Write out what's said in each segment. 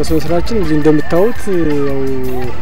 መስኖ ስራችን እንግዲህ እንደምታዩት ያው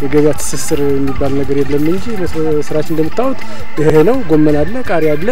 የገበያ ትስስር የሚባል ነገር የለም እንጂ መስኖ ስራችን እንደምታዩት ይሄ ነው። ጎመን አለ፣ ቃሪያ አለ፣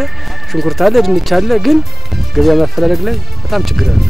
ሽንኩርት አለ፣ ድንች አለ። ግን ገበያ ማፈላለግ ላይ በጣም ችግር አለ።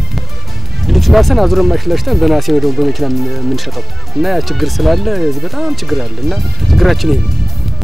ድንቹን አርሰን አዙረን ማሽላሽተን በናሴ ወይ ደግሞ በመኪና የምንሸጠው እና ያ ችግር ስላለ እዚህ በጣም ችግር አለ እና ችግራችን ይሄ ነው።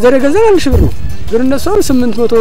ዛሬ ገዛን አንድ ሺህ ብር ነው ግን እነሱ አሁን ስምንት መቶ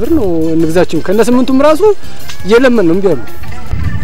ብር ነው እንግዛችን ከነ ስምንቱም ራሱ እየለመን ነው እምቢ አሉ።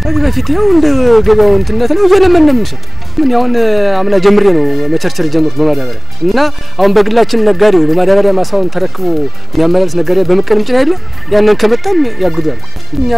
ከዚህ በፊት ያው እንደ ገበያው እንትነት ነው እየለመን ነው የምንሸጥ። ምን ያሁን አምና ጀምሬ ነው መቸርቸር ጀምሩት በማዳበሪያ እና አሁን በግላችን ነጋዴው በማዳበሪያ ማሳውን ተረክቦ የሚያመላልስ ነጋዴ በመቀን ምጭና የለ ያንን ከመጣም ያግዷል። እኛ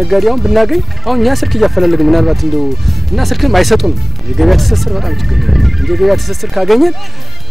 ነጋዴ አሁን ብናገኝ አሁን እኛ ስልክ እያፈላለግን ምናልባት እንደው እና ስልክም አይሰጡንም። የገበያ ትስስር በጣም ችግር እንደ የገበያ ትስስር ካገኘን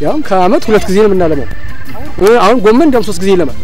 ያውም ከአመት ሁለት ጊዜ ነው የምናለማው። አሁን ጎመን እንዲያውም ሶስት ጊዜ ይለማል።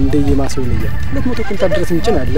እንደየ ማሰው ይለያል። ሁለት መቶ ኩንታል ድረስ የሚጭን አለ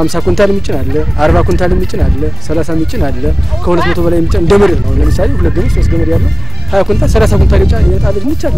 አምሳ ኩንታል የሚጭን አለ፣ አርባ ኩንታል የሚጭን አለ፣ ሰላሳ የሚጭን አለ። ከሁለት መቶ በላይ የሚጭን እንደ ምድር ነው። ለምሳሌ ሁለት ገመድ ሶስት ገመድ ያለው ሀያ ኩንታል ሰላሳ ኩንታል የጣለ ድንች አለ።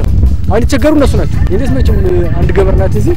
አሁን የተቸገሩ እነሱ ናቸው። እኔስ መቼም አንድ ገበር ናት እዚህ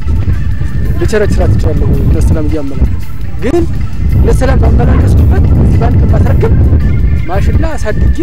ልቸረች ትችላለሁ። ነሰላም እያመላለስ ግን ነሰላም ባመላለስኩበት እዚህ ባንድ ቀን ማሽላ አሳድጌ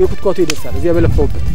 የኩትኳቱ ይደርሳል። እዚያ በለፋውበት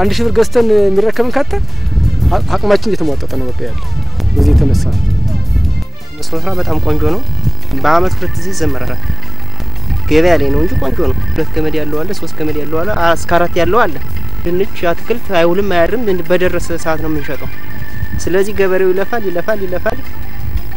አንድ ሺህ ብር ገዝተን የሚረከብን ካጣን አቅማችን እየተሟጠጠ ነው። በቃ ያለ በዚህ የተነሳ ነው። ስራ በጣም ቆንጆ ነው። በአመት ሁለት ጊዜ ይዘመራል። ገበያ ላይ ነው እንጂ ቆንጆ ነው። ሁለት ገመድ ያለው አለ፣ ሶስት ገመድ ያለው አለ፣ እስከ አራት ያለው አለ። ድንች አትክልት አይውልም አያድርም። በደረሰ ሰዓት ነው የምንሸጠው። ስለዚህ ገበሬው ይለፋል ይለፋል ይለፋል።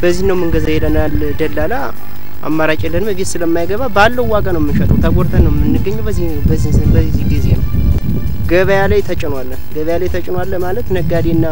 በዚህ ነው የምንገዛ ይለናል ደላላ። አማራጭ የለንም። ቤት ስለማይገባ ባለው ዋጋ ነው የምንሸጠው። ተጎድተን ነው የምንገኘው። በዚህ ጊዜ ነው ገበያ ላይ ተጭኗለ። ገበያ ላይ ተጭኗለ ማለት ነጋዴና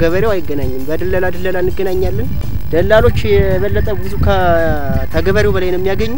ገበሬው አይገናኝም። በድለላ ድለላ እንገናኛለን። ደላሎች የበለጠ ብዙ ከገበሬው በላይ ነው የሚያገኙ።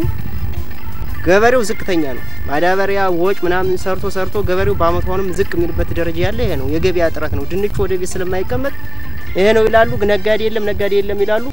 ገበሬው ዝቅተኛ ነው። ማዳበሪያ ወጭ ምናምን ሰርቶ ሰርቶ ገበሬው በአመት ሆንም ዝቅ የሚልበት ደረጃ ያለ ይሄ ነው። የገበያ እጥረት ነው። ድንቹ ወደ ቤት ስለማይቀመጥ ይሄ ነው ይላሉ። ነጋዴ የለም ነጋዴ የለም ይላሉ።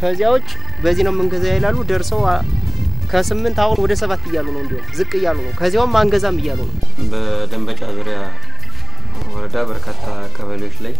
ከዚያ ውጭ በዚህ ነው የምንገዛ ይላሉ። ደርሰው ከስምንት አሁን ወደ ሰባት እያሉ ነው። እንዲሁም ዝቅ እያሉ ነው። ከዚያውም አንገዛም እያሉ ነው። በደንበጫ ዙሪያ ወረዳ በርካታ ቀበሌዎች ላይ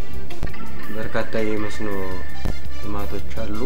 በርካታ የመስኖ ልማቶች አሉ።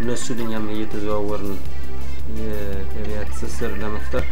እነሱን እኛም እየተዘዋወርን የገበያ ትስስር ለመፍጠር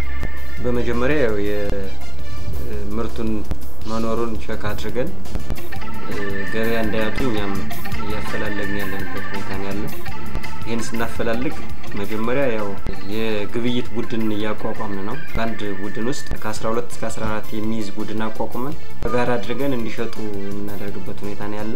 በመጀመሪያ ያው የምርቱን መኖሩን ቸክ አድርገን ገበያ እንዳያጡ እኛም እያፈላለግን ያለንበት ሁኔታ ነው ያለው። ይህን ስናፈላልግ መጀመሪያ ያው የግብይት ቡድን እያቋቋምን ነው። በአንድ ቡድን ውስጥ ከ12 እስከ 14 የሚይዝ ቡድን አቋቁመን በጋራ አድርገን እንዲሸጡ የምናደርግበት ሁኔታ ነው ያለ።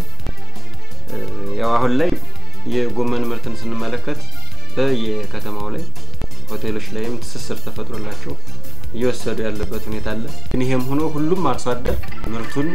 ያው አሁን ላይ የጎመን ምርትን ስንመለከት በየከተማው ላይ ሆቴሎች ላይም ትስስር ተፈጥሮላቸው እየወሰዱ ያለበት ሁኔታ አለ። ግን ይሄም ሆኖ ሁሉም አርሶ አደር ምርቱን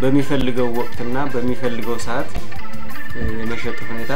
በሚፈልገው ወቅትና በሚፈልገው ሰዓት የመሸጡ ሁኔታ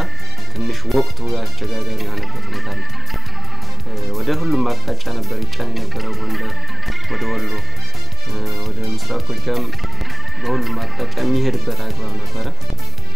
ትንሽ ወቅቱ አስቸጋጋሪ የሆነበት ሁኔታ አለ። ወደ ሁሉም አቅጣጫ ነበር ይጫን የነበረው ጎንደር፣ ወደ ወሎ፣ ወደ ምስራቅ ጎጃም በሁሉም አቅጣጫ የሚሄድበት አግባብ ነበረ።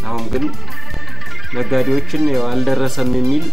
አሁን ግን ነጋዴዎችን ያው አልደረሰም የሚል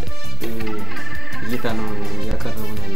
እይታ ነው እያቀረቡ ያለ።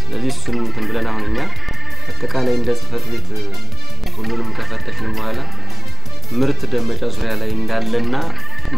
ስለዚህ እሱን እንትን ብለን አሁን እኛ አጠቃላይ እንደ ጽህፈት ቤት ሁሉንም ከፈተሽን በኋላ ምርት ደንበጫ ዙሪያ ላይ እንዳለና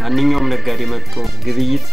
ማንኛውም ነጋዴ መጥቶ ግብይት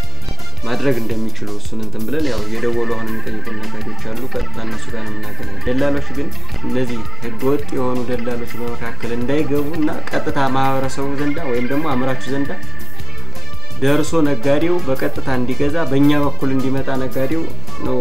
ማድረግ እንደሚችሉ እሱን እንትን ብለን ያው የደወሉ አሁን የሚጠይቁን ነጋዴዎች አሉ። ቀጥታ እነሱ ጋር ነው የምናገናኝ። ደላሎች ግን እነዚህ ህገወጥ የሆኑ ደላሎች በመካከል እንዳይገቡ እና ቀጥታ ማህበረሰቡ ዘንዳ ወይም ደግሞ አምራቹ ዘንዳ ደርሶ ነጋዴው በቀጥታ እንዲገዛ በእኛ በኩል እንዲመጣ ነጋዴው ነው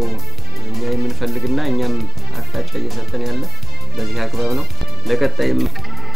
እኛ የምንፈልግና እኛም አቅጣጫ እየሰጠን ያለ በዚህ አግባብ ነው። ለቀጣይም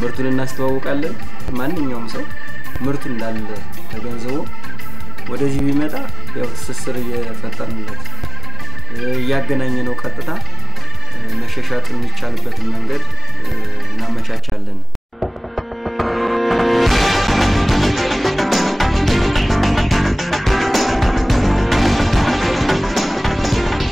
ምርቱን እናስተዋውቃለን። ማንኛውም ሰው ምርቱ እንዳለ ተገንዝቦ ወደዚህ ቢመጣ ያው ትስስር እየፈጠርንለት እያገናኘ ነው። ቀጥታ መሸሻጥ የሚቻልበትን መንገድ